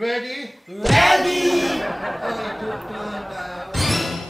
Ready? Ready! Okay, group 2 na tayo.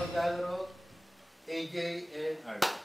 Maglalaro. AJ and Art.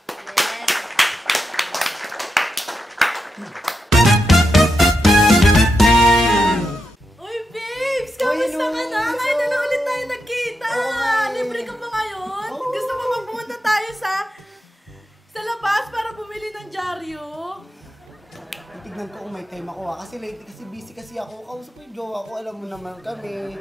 Titignan ko kung may time ako ah. Kasi lately kasi busy kasi ako. Kausap ko yung jowa ko. Alam mo naman kami.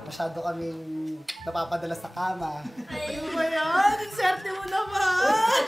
Masyado kaming napapadala sa kama. Ay, ba yan? Ang swerte mo naman!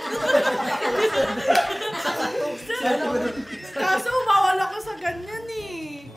Kaso bawal ako sa ganyan eh.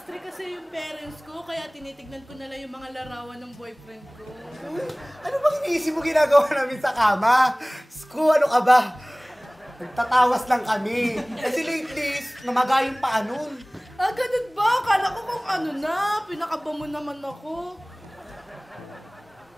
Strict kasi yung parents ko, kaya tinitignan ko na lang yung mga larawan ng boyfriend ko. Ano bang iniisip mo ginagawa namin sa kama? Sku, ano ka ba? Nagtatawas lang kami. Kasi lately, namaga yung paa nun. Ah, ganun ba? Akala ko kung ano na, pinakaba mo naman ako.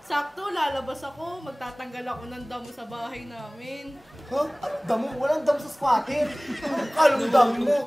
Sakto, lalabas ako, magtatanggal ako ng damo sa bahay namin. Ha? Ano damo? Walang damo sa squatter. Ano kalong damo mo?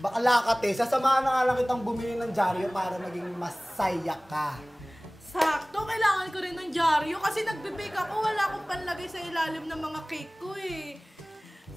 Bakala ka, te. Sasamahan na nga lang kitang bumili ng dyaryo para maging masaya ka. Sakto, kailangan ko rin ng dyaryo kasi nagbibake ako, wala akong panlagay sa ilalim ng mga cake ko eh.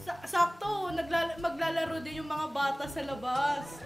Sa- sakto, naglala- maglalaro din yung mga bata sa labas.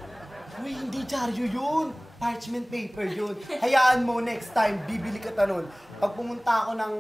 Uy, hindi dyaryo yun. Parchment paper yun. Hayaan mo next time, bibili ka ta nun. Pag pumunta ako ng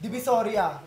Divisoria,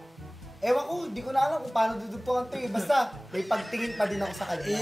ewan ko, di ko na alam kung paano dudugtungan to eh. Basta, may pagtingin pa din ako sa kanya.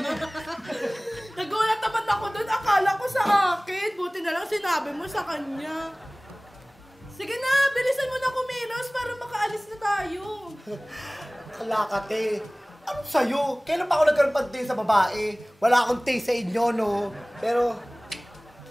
Nagulat naman ako doon, akala ko sa akin. Buti na lang sinabi mo sa kanya. Sige na, bilisan mo na kumilos para makaalis na tayo. Kalakate. Ano sa'yo? Kailan pa ako nagkaroon pagtingin sa babae? Wala akong taste sa inyo, no? Pero,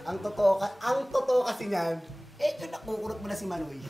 ang totoo, ka- ang totoo kasi niyan, eh, yun nakukurot mo na si Manoy.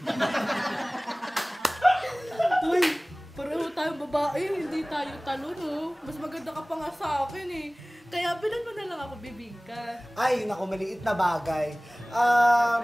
Uy, pareho tayong babae, hindi tayo talo, no? Mas maganda ka pa nga sa akin eh. Kaya bilan mo na lang ako bibingka. Ay, naku, maliit na bagay. Um,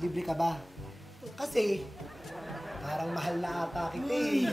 libre ka ba? Kasi, parang mahal na ata kita eh.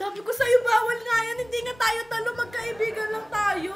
Sabi ko sa'yo, bawal nga yan. Hindi nga tayo talo, magkaibigan lang tayo.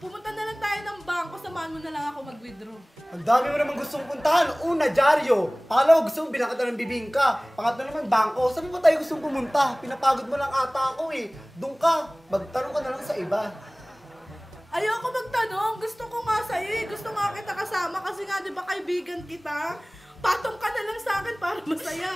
Pumunta na lang tayo ng bangko, samahan mo na lang ako mag-withdraw. Ang dami mo naman gustong puntahan. Una, dyaryo. Pangalawa, gusto mo binakita ng bibingka. Pangatlo naman, bangko. Sabi mo tayo gustong pumunta. Pinapagod mo lang ata ako eh. Doon ka. Magtanong ka na lang sa iba. Ayoko magtanong. Gusto ko nga sa'yo eh. Gusto nga kita kasama kasi nga di ba kaibigan kita? Patong ka na lang sa akin para masaya.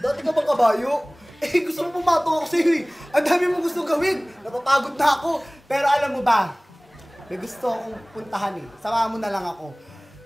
Dati ka bang kabayo? Eh, gusto mo pumatong ako sa'yo eh. Ang dami mo gustong gawin. Napapagod na ako. Pero alam mo ba, may gusto akong puntahan eh. Samahan mo na lang ako.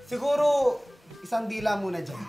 Siguro, isang dila muna dyan.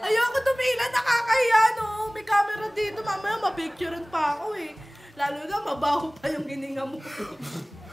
Ayoko tumila, nakakahiya no. May camera dito, mamaya mapicturean pa ako eh. Lalo na mabaho pa yung hininga mo.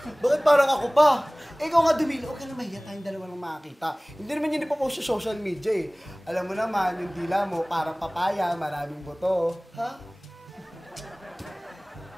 Bakit parang ako pa? Ikaw nga. Huwag ka na mahiya tayong dalawa lang makakita. Hindi naman yun ipopost sa social media eh. Alam mo naman, yung dila mo, parang papaya, maraming buto. Ha?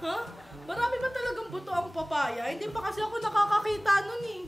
ha? Marami ba talagang buto ang papaya? Hindi pa kasi ako nakakakita nun eh.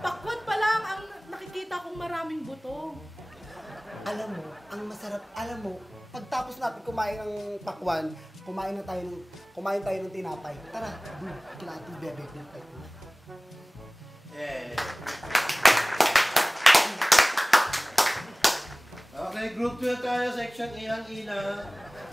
Pakwan pa lang ang nakikita kong maraming buto. Alam mo, ang masarap, alam mo, pagtapos natin kumain ng pakwan, kumain na tayo ng, kumain tayo ng tinapay. Tara, dun, kinating bebe, tinapay. Yeah. Okay, group 2 na tayo. Section A ang ina.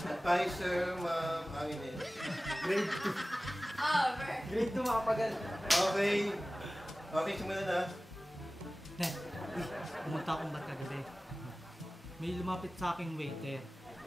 Advisor, ma'am, Angin. Grade Grade 2 makapagal. Okay. Okay, simulan na. Ne, pumunta akong bar kagabi. May lumapit sa akin waiter.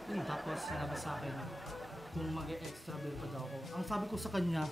Tapos sinabi sa akin kung mag extra bill pa daw ako. Ang sabi ko sa kanya,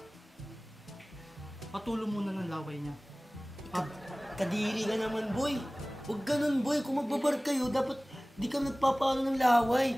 patulo muna ng laway niya. Pa, Kadiri ka naman, boy. Huwag ganun, boy. Kung magbabar kayo, dapat di ka nagpapaano ng laway.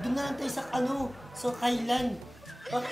Doon na lang tayo sa ano, sa Kailan. Ah.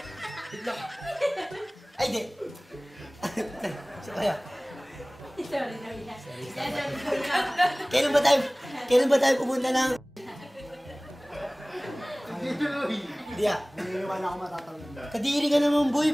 Ay, di. so, kaya, Sorry, sorry. Sorry, sorry. kailan ba tayo, kailan ba tayo pupunta ng... Di ah. Naniniwala ako matatawag. Kadiri ka naman, boy.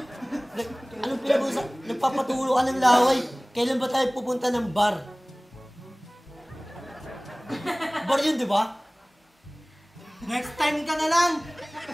Anong pinag-uusap? Nagpapatulo ka ng laway. Kailan ba tayo pupunta ng bar? Bar yun, di ba? next time ka na lang!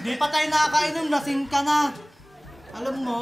Di pa tayo nakakainom, lasing ka na! Alam mo,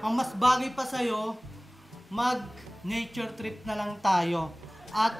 ang mas bagay pa sa'yo, mag nature trip na lang tayo. At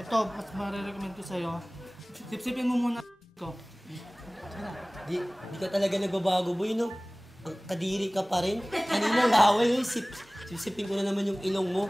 ito, mas marirecommend ko sa'yo, sipsipin mo muna ko. Di, di ka talaga nagbabago, boy, no? Ang kadiri ka pa rin. Kanina laway. Sip, sipsipin ko na naman yung ilong mo.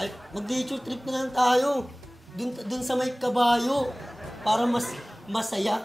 Ay, mag-nature trip na lang tayo. Dun, dun sa may kabayo. Para mas masaya.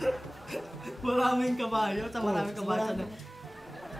Maraming kabayo, sa maraming sa kabayo. Sa maraming-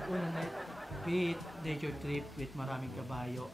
Una night with nature trip with maraming kabayo.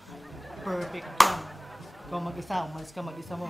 Perfect yan. Ikaw mag-isa, umalis ka mag-isa mo.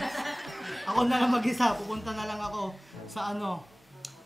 ako na lang mag-isa, pupunta na lang ako sa ano,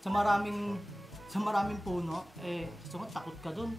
sa maraming sa maraming puno. Eh, gusto mo, takot ka dun.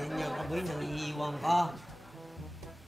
Ganyan ka, boy. Nangiiwang ka.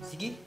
Sige.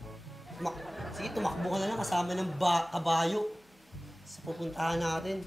Tumak Sige, tumakbo ka na lang kasama ng ba kabayo. Sa pupuntahan natin.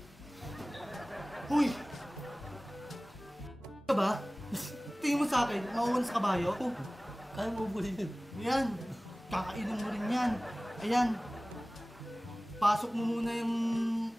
Huy! Ka ba? Tingin mo sa akin, mauwan sa kabayo? Kaya mo buli yun. Yan, kakainin mo rin yan. Ayan, pasok mo muna yung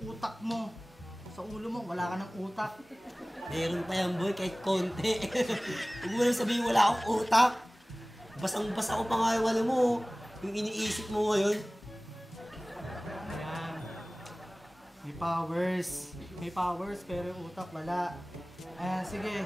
utak mo. Sa ulo mo, wala ka ng utak. Meron pa yan, boy, kahit konti. Huwag mo lang sabihin wala akong utak. Basang-basa ko pa nga yung ano mo. Yung iniisip mo ngayon. Ayan. May powers. May powers, pero yung utak wala. Ayan, sige.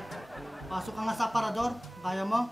Pasok ka nga sa aparador. Kaya mo?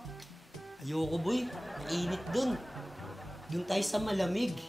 Ayoko, boy. Mainit dun. Dun tayo sa malamig.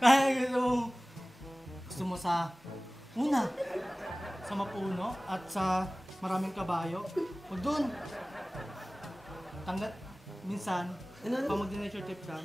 Kaya gusto mo, gusto mo sa una, sa mapuno at sa maraming kabayo. Huwag dun. Tanggat, minsan, Ano, ano? pag mag-nature trip ka,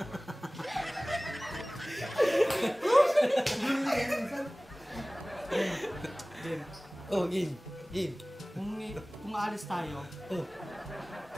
Game. Oh, game. Game. Kung, kung aalis tayo, Oh.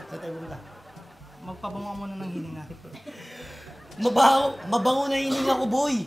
Saan tayo pumunta? Magpabango muna ng hininga. Mabaho, mabango na hininga ko, boy.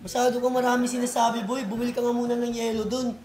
Masyado ka marami sinasabi, boy. Bumili ka nga muna ng yelo dun.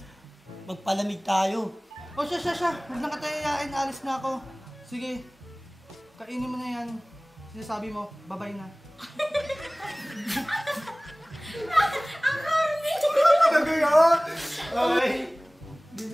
Magpalamig tayo. O siya, siya, siya. Huwag na katayayain, alis na ako. Sige, kainin mo na yan. Sinasabi mo, babay na. Okay.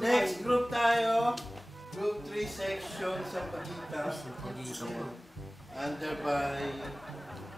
Next group tayo. Group 3 section sa Pagitan. Under by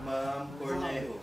Ma'am Cornejo.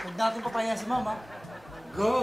Huwag natin papaya si mama. Go!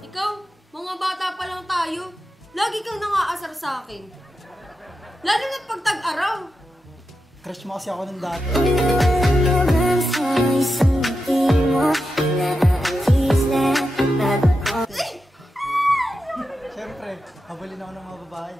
Ikaw, mga bata pa lang tayo. Lagi kang nangaasar sa akin. Lalo na pag tag-araw. Crush mo kasi ako nung dati. Siyempre, habalin ako ng mga babae.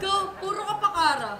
Ikaw, puro ka pakara.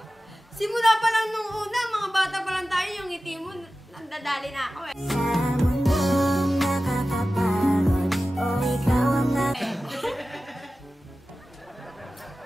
Simula pa lang nung una, mga bata pa lang tayo, yung ngiti mo, nandadali na ako eh.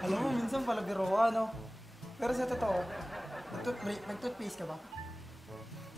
Alam mo, minsan pala biro ka, no? Pero sa totoo, nagtoothpaste ka ba?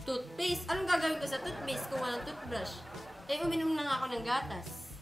Toothpaste? Anong gagawin ko sa toothpaste kung walang toothbrush? Eh, uminom na nga ako ng gatas.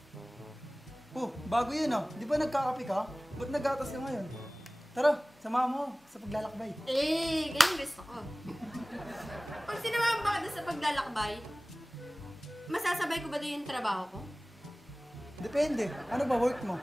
Oh, bago yun, oh. Di ba nagkakape ka? Ba't nagatas ka ngayon? Tara, samahan mo sa paglalakbay. Eh, ganyan gusto ko. Pag sinamahan ba kita sa paglalakbay, masasabay ko ba doon yung trabaho ko? Depende. Ano ba work mo?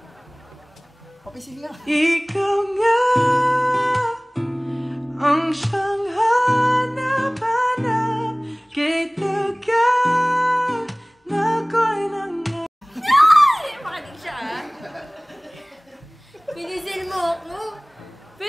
Papisil nga. Ikaw nga ang siyang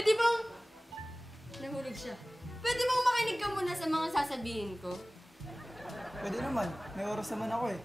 Pwede bang... Nahulog siya. Pwede bang makinig ka muna sa mga sasabihin ko? Pwede naman. May oras naman ako eh.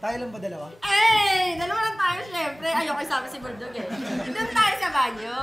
Tayo lang ba dalawa? Eh, dalawa lang tayo syempre. Ayoko isama si Bulldog eh. Doon tayo sa banyo.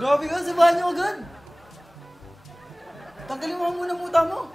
Grabe ka, sa banyo agad! Tanggalin mo muna muta mo.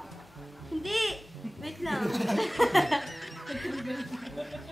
Hindi. Wait lang.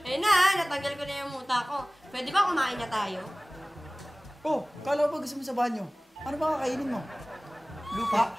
Ayun na, natanggal ko na yung muta ko. Pwede ba kumain na tayo? Oh, kala ko ba gusto mo sa banyo? Ano ba kakainin mo? Lupa?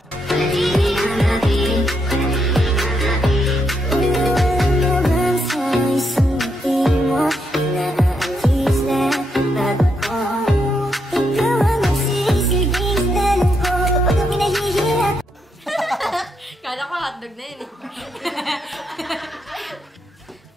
Kala ko hotdog na yun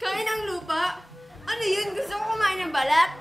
Kain ng lupa? Ano yun? Gusto ko kumain ng balat?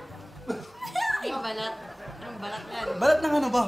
Ay, balat. Balat yan? Balat ng ano ba?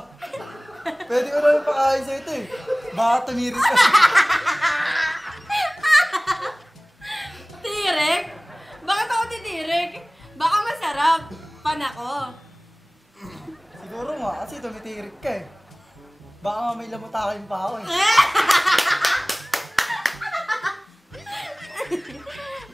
Pwede ko naman pakain sa ito eh. Baka tumiris ka. Tirek? Bakit ako titirek? Baka masarap. Pan ako. Siguro nga, kasi tumitirik ka eh. Baka nga may lamutakin pa ako eh.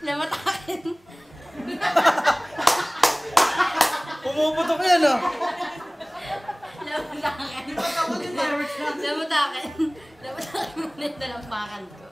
Namatakin. Pumuputok yan ah. Namatakin. Namatakin. Namatakin muna yung dalampakan ko.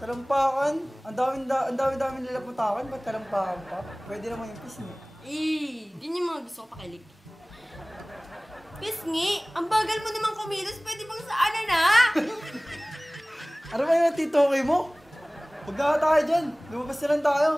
Talampakan. Ang daming da, ang dami dami nila putakan, ba't talampakan pa? Pwede naman yung pisngi. Eh, yun yung mga gusto ko pakilig. Pisngi, ang bagal mo naman kumilos, pwede bang saan na na? Ano ba yung natitoke mo? Huwag na tayo dyan. Lumabas na lang tayo.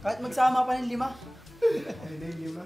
Kahit magsama pa ng lima. Ay, na yung lima.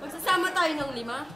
Magsasama tayo ng lima.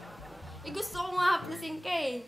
Eh gusto ko nga haplasin ka eh.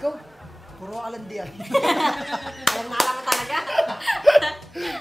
Ikaw, puro kalandian. Alam na alam mo talaga.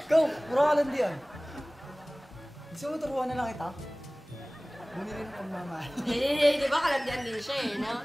Ikaw, puro kalandian. Gusto mo turuan na lang kita? Bumili ng pagmamahal. eh, di ba kalandian din siya eh, no?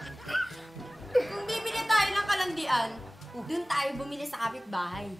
Kung bibili tayo ng kalandian, dun tayo bumili sa kapitbahay.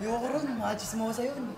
Ayoko ron, mga chismosa yun.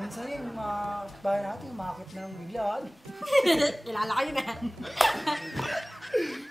Minsan yung mga bahay natin, umakit na ng biglaan. Kilala ko yun ah.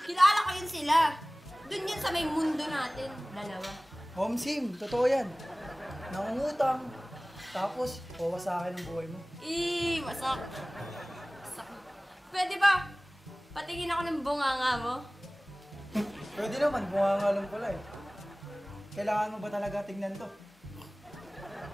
Kilala ko yun sila. Dun yun sa may mundo natin, dalawa. Home sim, totoo yan. Nangungutang. Tapos, wawasakin ang buhay mo. Ih, masak. Masak. Pwede ba? Patingin ako ng bunganga mo. Pwede naman, bunga nga lang pala eh. Kailangan mo ba talaga tingnan to?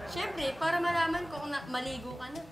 Siyempre, para malaman ko kung na- maligo ka na.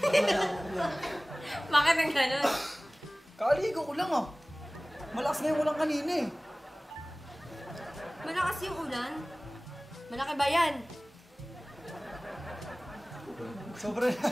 Bakit ang ganun? Kaligo ko lang ah. Malakas na yung ulang kanina eh. Malakas yung ulan. Malaki ba yan? Sobra na.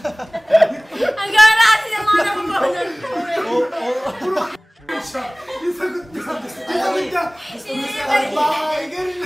Ang gara kasi ng mga nabubunan ko eh. Oo, oo. Yung sagot niya. Yung sagot niya. Gusto mo sa bahay, ganun.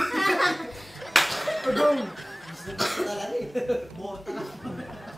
Pagong.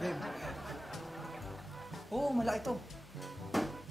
Game. Oo, malaki to.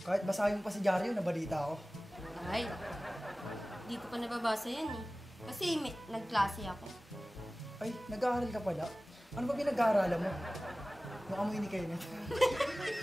Kahit basahin mo pa si Jaryo, nabalita ako. Ay, di ko pa nababasa yan eh. Kasi may, nagklase ako. Ay, nag-aaral ka pala. Ano ba pinag-aaralan mo? Yung amoy ni Kenneth.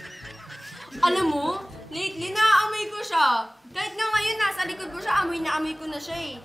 Alam mo, lately naaamoy ko siya. Kahit nga ngayon nasa likod ko siya, amoy na amoy ko na siya eh.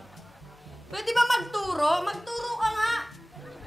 Pwede ba magturo? Magturo!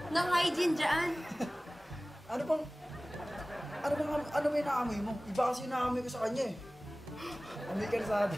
Ng hygiene dyan. Ano bang... Ano bang... Ano ba naamoy mo? Iba kasi yung naamoy ko sa kanya eh. Amoy kalsada.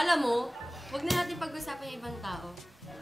Alam mo, wag na natin pag-usapan yung ibang tao.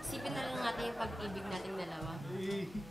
Isipin na lang natin yung pag-ibig nating dalawa.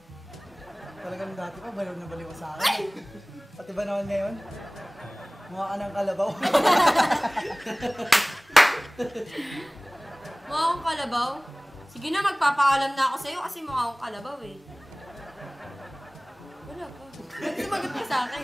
Talagang dati pa, baliw na baliw sa akin. Pati ba naman ngayon? Mukha ka ng kalabaw. Mukha akong kalabaw? Sige na, magpapaalam na ako sa'yo kasi mukha akong kalabaw eh. Wala pa. Ba't sumagot ka sa akin?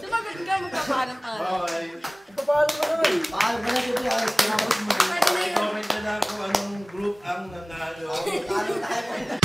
Sumagot ka, magpapaalam ka. Okay. Ipapalo ka naman. Paalam ka na kasi ayos ka na. Pwede na yun. Comment na lang kung anong group ang nanalo.